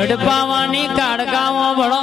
ગઢ કાળકાઓ ભળો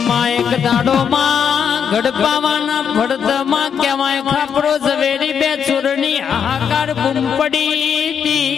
માં એક દાડો માં ગઢ પાવાના ફળદમાં કેવાય ખાપરો ઝવેરી બે ચૂરની હાહાકાર બૂમ પડી હતી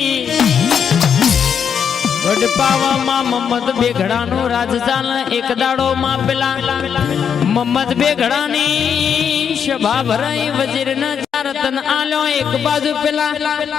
વડપાવામાં મમ્મદ બેઘડાનું રાજજાન એક દાડોમાં પેલા. મમ્મદ બેઘડાની સભા ભરાઈ વજીરના રતન આલો એક બાજુ પેલા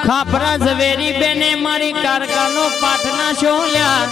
ખાપરા ઝવેરી બેને મારી કારકાનો પાઠના શોલ્યા.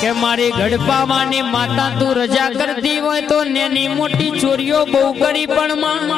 કે મારી ગડપાવાની માતા તું રજા કરતી હોય તો નેની મોટી ચોરીઓ બહુ કરી પણ માં.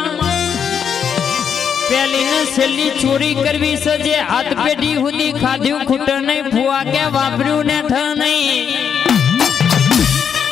પેલી ને છેલ્લી ચોરી કરવી સજે હાથ પેઢી સુધી ખાધ્યું ખૂટ નહીં ફુવા કે વાપર્યું ને થ નહીં.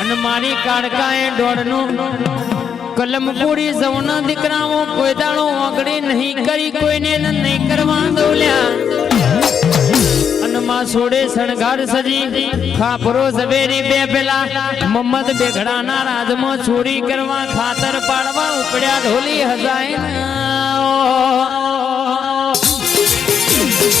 અને મારી કાળકાએ દોડનું કલમ પૂરી સૌના દીકરાઓ કોઈ દાડો ઓગળી નહીં કરી, કોઈને નહીં કરવા દોલ્યા. અને માં છોડે શણગાર સજી, ખાપરો સવેરી બે પેલા. મમ્મદ બેઘડાના રાજમાં ચોરી કરવા ખાતર પાડવા ઉપડ્યા ઢોલી હજાય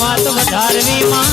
વાત વધારવી માં.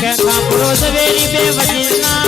કે ખાપરો ઝવેરી બે વજીરના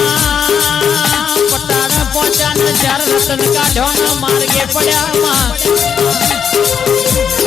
પટારા પહોંચ્યા ચાર રતન કાઢવાના માર્ગે પડ્યા માં.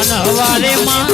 અને હવારે માં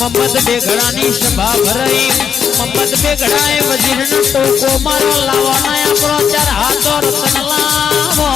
મમ્મદ બેઘડાની સભા ભરાઈ. મમ્મદ બેઘડાએ વજીરનો ટોકો મારો લાવવાના આપણો ચાર હાથો રતન લાવો.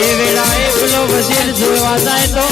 એ વેળાએ પેલો વજીર જોવા જાય તો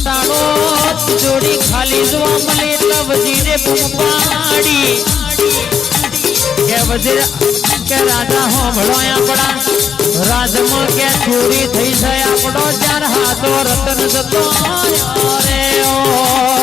પટાડો જોડી ખાલી જોવા મળે એટલે વજીરે પાડી કે વજીર કે રાજા હો ભળો આપણા. રાજમાં કે ચોરી થઈ જાય આપણો ચાર હાથો રતન જતો રે. ઓ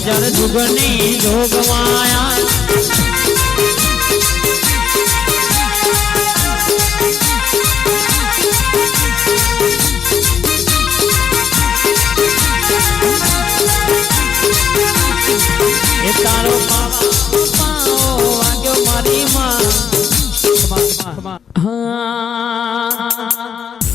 જ્યારે જુગની જોગવાયા.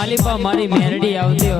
માલિપા મારી મેરડી આવતી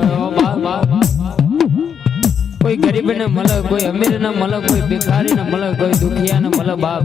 કોઈ ગરીબ ને મળે કોઈ અમીર ને મળે કોઈ ભિખારી ને મળે કોઈ દુખિયા ને મળે બાપ.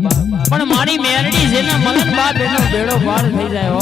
પણ મારી મેરડી મળે ને બાપ, એનો બેડો પાર થઈ જાય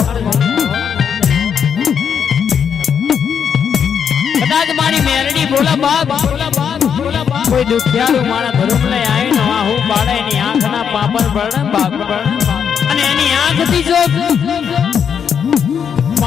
કદાચ મારી મેરડી બોલા, બાપ. બોલા બાપ બોલા બાપ કોઈ મારા ધર્મ લઈ આવીને આ હું પાડે, એની આંખના પાપર પડે બાપ. પડે અને એની આંખથી જો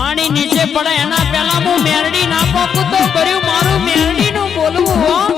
પાણી નીચે પડે એના પહેલા હું મેરડી ના પોકું તો કર્યું, મારું મેરડી નું બોલવું હો.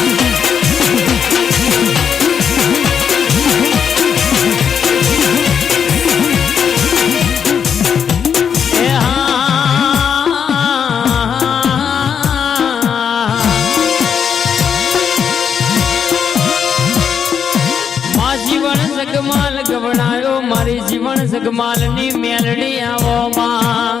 જીવન જગમાલની મેલડી આવો માં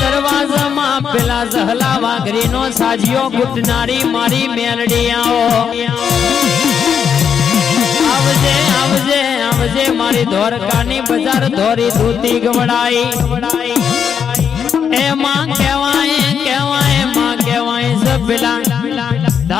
દરવાજામાં પેલા જહલા વાઘરીનો ગુટનારી મારી મેલડી આવો આવજે આવજે આવજે મારી ધોરકાની બજાર ધોરી ધૂતી ગવડાઈ એમાં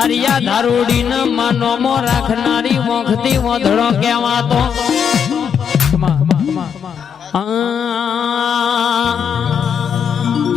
ધારિયા ધારુડી ન માનોમો રાખનારી મોખતી વધડો કહેવાતો.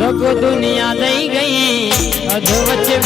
ધગો દુનિયા દઈ ગઈ અધ વચ્ચે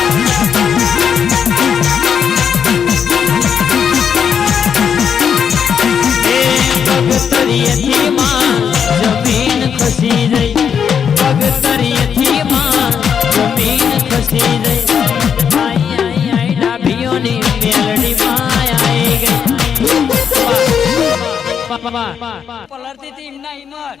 પલળતી હતી એમના હિંમત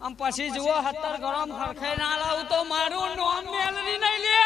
આમ પછી જુઓ હતર ગરમ ખરખે ના લાવું તો મારું નોમ મેલરી નહીં લે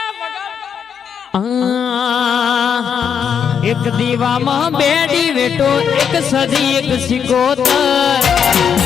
એક દીવામાં બેડી વેટો એક સજી એક સિકોતર.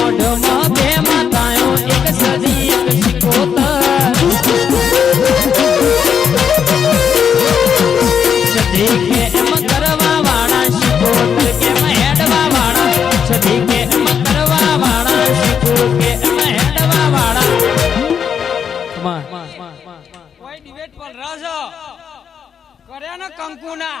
કંકુના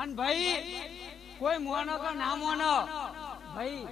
અને ભાઈ, કોઈ મોનો કે ના મોનો. ભાઈ,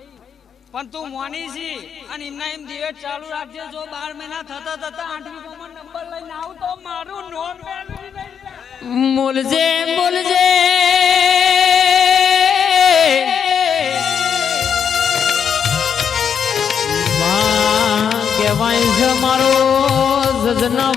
પણ તું મોની છી અને એમના એમ ડિબેટ ચાલુ રાખજે. જો બાર મહિના થતા થતા આઠમી કોમન નંબર લઈને આવું તો મારું નોન મોલજે નહીં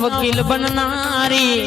વકીલ બનનારી.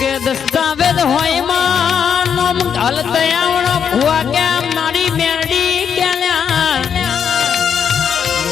કે દસ્તાવેજ હોયમાં નોમ હાલત આવડો ભુવા કે મારી મેરડી કેલ્યા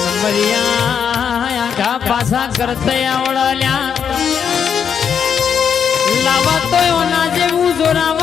નંબરિયા આખા પાછા કરતે લ્યા લાવા તો ઓના જેવું જોરાવર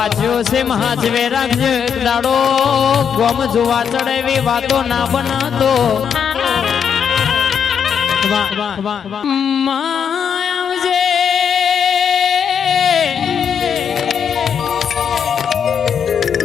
હાજ્યો છે મહાજવે રાખજો દાડો ગમ જોવા ચડે એવી વાતો ના બનાતો.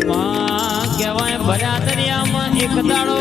માં કહેવાય ભર્યા દરિયામાં એક દાડો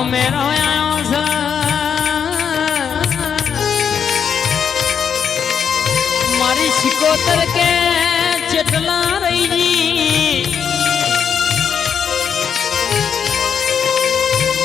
મોમેરો આયો મારી શિકોતર કે ચેટલા રહી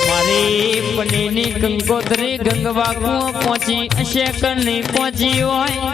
મારી પનીની કંકોત્રી ગંગવાકુ પહોંચી શેકરની પહોંચી હોય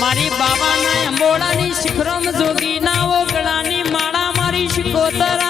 મારી બાબાના અંબોડાની શિખરોમ જોગી ના ઓગળાની માળા મારી શિકોતર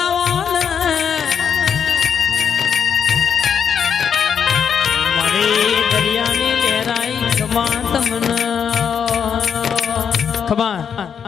તમને ખમા